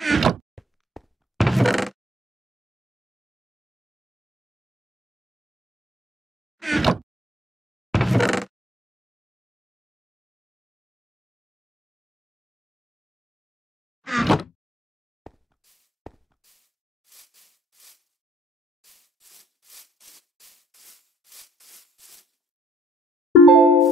you